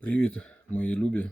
Привіт, мої любі,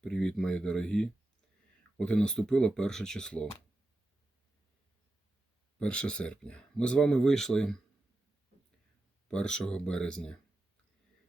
привіт, мої дорогі. От і наступило перше число. 1 серпня. Ми з вами вийшли 1 березня.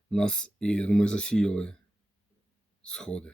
Нас і ми засіяли сходи.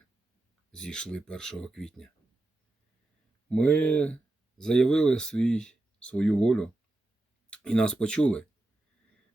Зійшли 1 квітня. Ми заявили свій, свою волю і нас почули.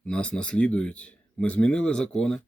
Нас наслідують. Ми змінили закони.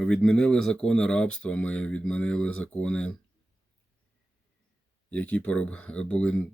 Ми відмінили закони рабства, ми відмінили закони, які були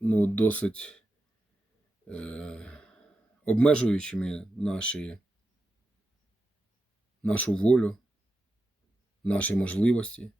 ну, досить е, обмежуючими наші, нашу волю, наші можливості.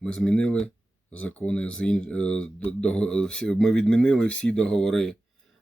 Ми змінили закони з ін... е, Ми відмінили всі договори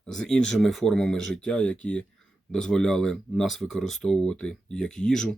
з іншими формами життя, які дозволяли нас використовувати як їжу.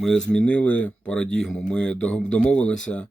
Ми змінили парадігму. Ми домовилися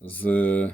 з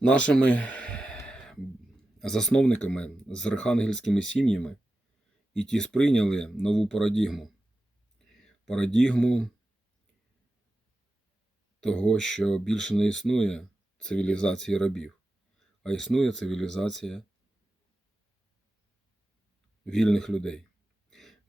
нашими засновниками, з архангельськими сім'ями, і ті сприйняли нову парадігму. Парадігму того, що більше не існує цивілізації рабів, а існує цивілізація вільних людей.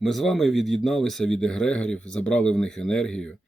Ми з вами від'єдналися від егрегорів, забрали в них енергію.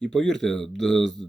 І повірте,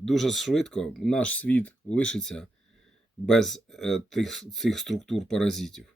дуже швидко наш світ лишиться без е, тих, цих структур паразитів.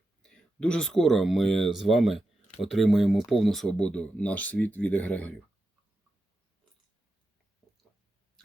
Дуже скоро ми з вами отримаємо повну свободу наш світ від егрегорів.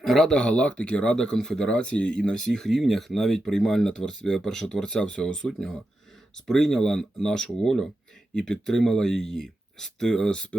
Рада Галактики, Рада Конфедерації і на всіх рівнях, навіть приймальна е, першотворця всього сутнього, сприйняла нашу волю і підтримала її.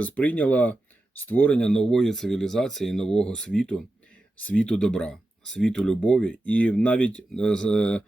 Сприйняла створення нової цивілізації, нового світу, світу добра, світу любові. І навіть е, е,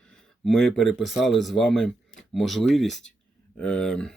ми переписали з вами можливість е,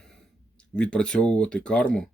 відпрацьовувати карму,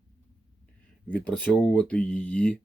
відпрацьовувати її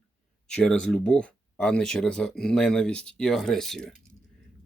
через любов, а не через ненависть і агресію.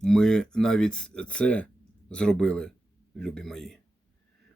Ми навіть це зробили, любі мої.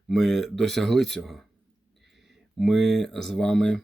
Ми досягли цього. Ми з вами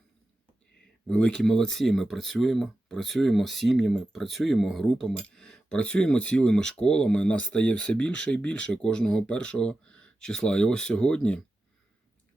великі молодці. Ми працюємо, працюємо сім'ями, працюємо групами, працюємо цілими школами. Нас стає все більше і більше кожного першого числа. І ось сьогодні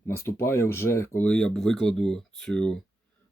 наступає вже, коли я викладу цю,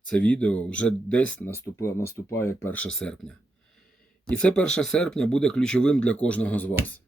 це відео, вже десь наступає, наступає 1 серпня. І це 1 серпня буде ключовим для кожного з вас.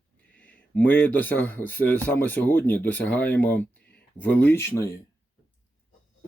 Ми досяг... саме сьогодні досягаємо величної,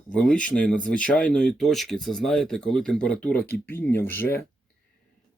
величної, надзвичайної точки. Це знаєте, коли температура кипіння вже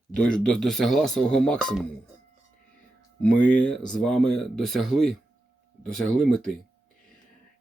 до- до- досягла свого максимуму. Ми з вами досягли, досягли мети.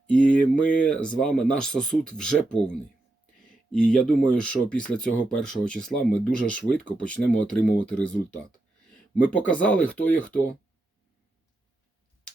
І ми з вами, наш сосуд вже повний. І я думаю, що після цього першого числа ми дуже швидко почнемо отримувати результат. Ми показали, хто є хто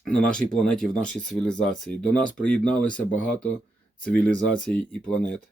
на нашій планеті, в нашій цивілізації. До нас приєдналися багато цивілізацій і планет,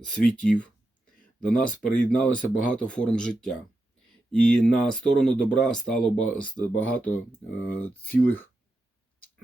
світів. До нас приєдналося багато форм життя. І на сторону добра стало багато е, цілих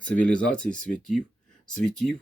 цивілізацій, світів, світів.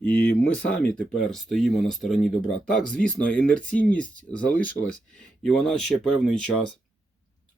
І ми самі тепер стоїмо на стороні добра. Так, звісно, інерційність залишилась, і вона ще певний час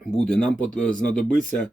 буде. Нам знадобиться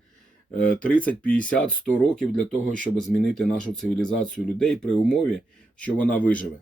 30, 50, 100 років для того, щоб змінити нашу цивілізацію людей при умові, що вона виживе.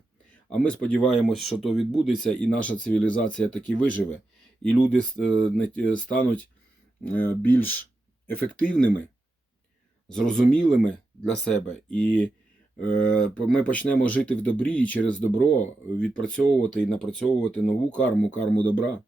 А ми сподіваємось, що то відбудеться, і наша цивілізація таки виживе, і люди е, ті- стануть е, більш ефективними, зрозумілими для себе. І е, ми почнемо жити в добрі і через добро відпрацьовувати і напрацьовувати нову карму, карму добра.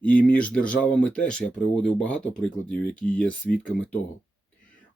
І між державами теж я приводив багато прикладів, які є свідками того.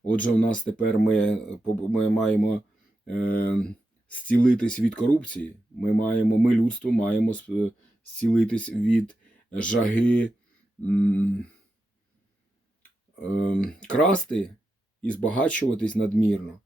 Отже, у нас тепер ми, ми маємо е, зцілитись від корупції. Ми маємо, ми людство маємо с- зцілитись від жаги е, красти і збагачуватись надмірно.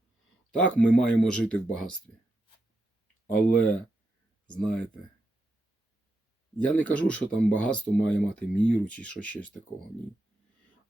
Так, ми маємо жити в багатстві. Але, знаєте, я не кажу, що там багатство має мати міру чи що щось такого, ні.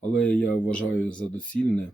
Але я вважаю за доцільне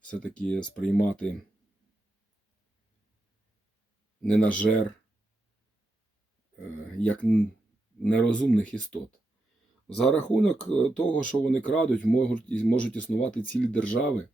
все-таки сприймати не на жер, е, як нерозумних істот. За рахунок е, того, що вони крадуть, можуть, можуть існувати цілі держави.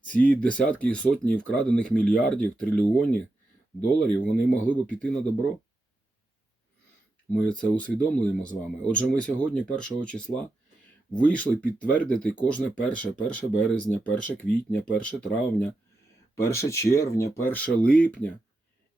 Ці десятки і сотні вкрадених мільярдів, трильйонів доларів вони могли б піти на добро. Ми це усвідомлюємо з вами. Отже, ми сьогодні, 1 числа, вийшли підтвердити кожне перше, 1 березня, 1 квітня, 1 травня, 1 червня, 1 липня.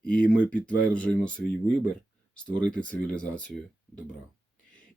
І ми підтверджуємо свій вибір створити цивілізацію добра.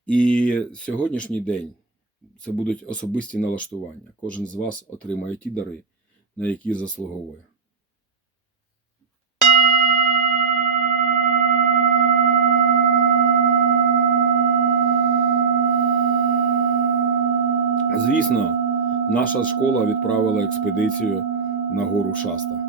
І сьогоднішній день це будуть особисті налаштування. Кожен з вас отримає ті дари, на які заслуговує. Звісно, наша школа відправила експедицію на гору Шаста.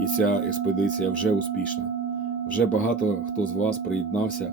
І ця експедиція вже успішна. Вже багато хто з вас приєднався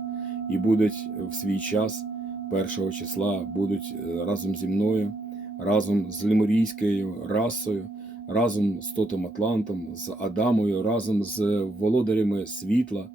і будуть в свій час, 1 числа, будуть е, разом зі мною, разом з лемурійською расою, разом з Тотом Атлантом, з Адамою, разом з володарями світла,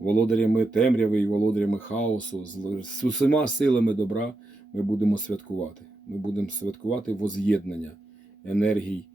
володарями темряви і володарями хаосу, з усіма силами добра ми будемо святкувати. Ми будемо святкувати воз'єднання енергій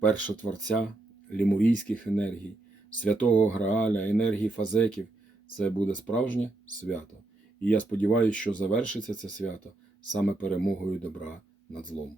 першотворця, лімурійських енергій, святого Грааля, енергії фазеків. Це буде справжнє свято. І я сподіваюся, що завершиться це свято саме перемогою добра над злом.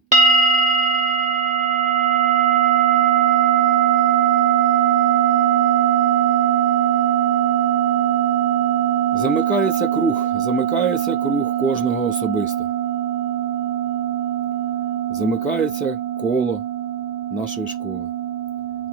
Замикається круг, замикається круг кожного особисто. Замикається коло нашої школи.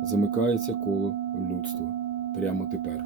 Замикається коло людства прямо тепер.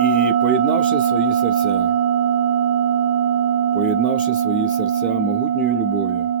І поєднавши свої серця, поєднавши свої серця могутньою любов'ю,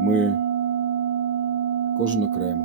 ми кожен окремо,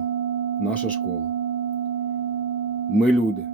наша школа, ми люди,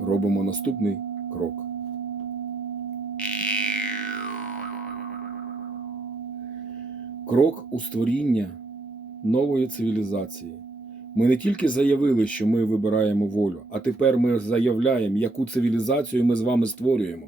робимо наступний крок. Крок у створіння нової цивілізації. Ми не тільки заявили, що ми вибираємо волю, а тепер ми заявляємо, яку цивілізацію ми з вами створюємо.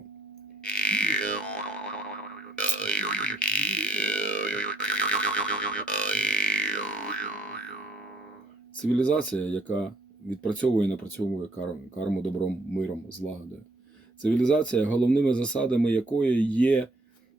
Цивілізація, яка відпрацьовує і напрацьовує карму, карму добром, миром, злагодою. Цивілізація, головними засадами якої є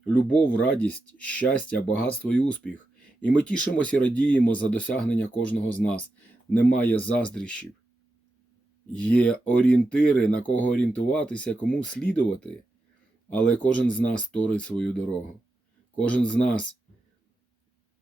любов, радість, щастя, багатство і успіх. І ми тішимося і радіємо за досягнення кожного з нас. Немає заздріщів. Є орієнтири, на кого орієнтуватися, кому слідувати. Але кожен з нас торить свою дорогу. Кожен з нас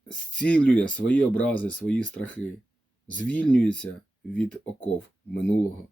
зцілює свої образи, свої страхи, звільнюється від оков минулого,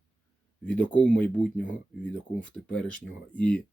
від оков майбутнього, від оков теперішнього і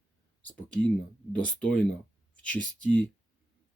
спокійно, достойно, в чисті,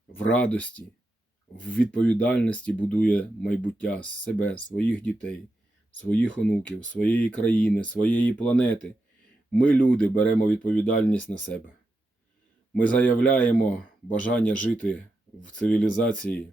в радості, в відповідальності будує майбуття себе, своїх дітей, своїх онуків, своєї країни, своєї планети. Ми, люди, беремо відповідальність на себе. Ми заявляємо бажання жити в цивілізації,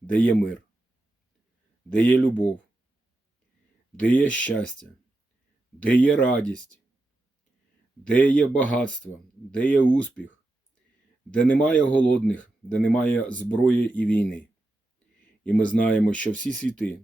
де є мир, де є любов, де є щастя, де є радість, де є багатство, де є успіх, де немає голодних, де немає зброї і війни. І ми знаємо, що всі світи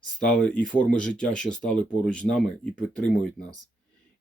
стали і форми життя, що стали поруч з нами, і підтримують нас.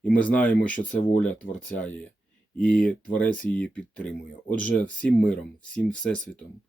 І ми знаємо, що це воля Творця є, і Творець її підтримує. Отже, всім миром, всім всесвітом,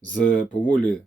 з поволі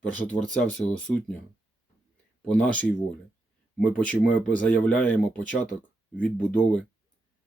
першотворця всього сутнього, по нашій волі, ми почимо, заявляємо початок відбудови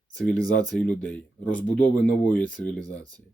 цивілізації людей, розбудови нової цивілізації,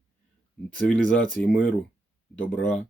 цивілізації миру, добра,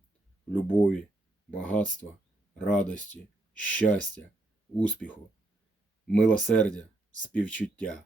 любові, багатства, радості, щастя, успіху, милосердя, співчуття.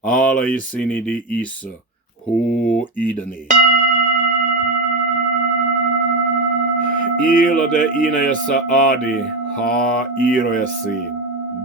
Алла і сині ді Ісо, ху ідані. Ilode inajassa adi ha irojasi.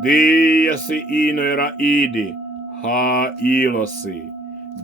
Diasi inojara idi ha ilosi.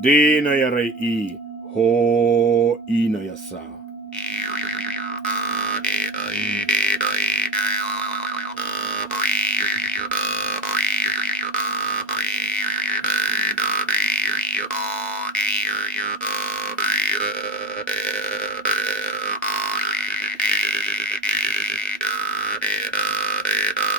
Dinojare i ho inajassa.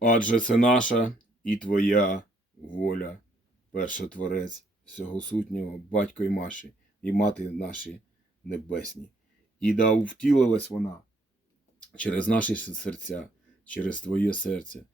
Адже це наша і твоя воля, першотворець всього сутнього, батько й Маші, і мати наші небесні. І да втілилась вона через наші серця, через твоє серце,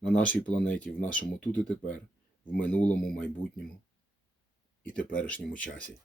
на нашій планеті, в нашому тут і тепер, в минулому, майбутньому і теперішньому часі.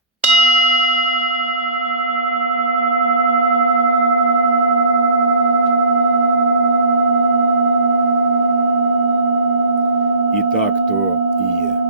І так то і є.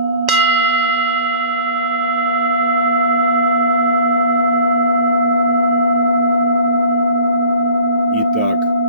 І так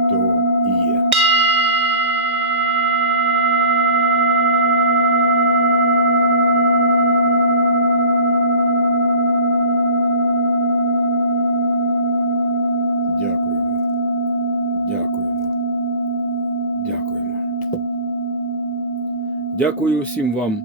Дякую усім вам,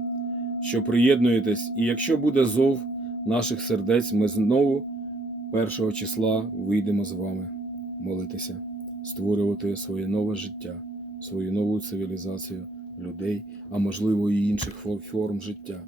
що приєднуєтесь. І якщо буде зов наших сердець, ми знову 1 числа вийдемо з вами молитися, створювати своє нове життя, свою нову цивілізацію людей, а можливо і інших форм життя.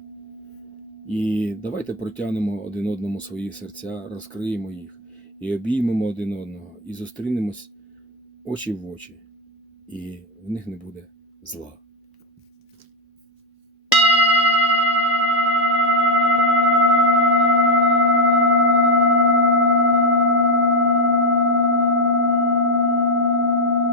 І давайте протягнемо один одному свої серця, розкриємо їх і обіймемо один одного, і зустрінемось очі в очі, і в них не буде зла.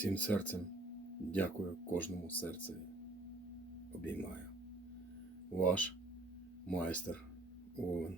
Всім серцем дякую кожному серцеві. Обіймаю. Ваш майстер Овен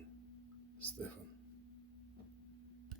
Стефан.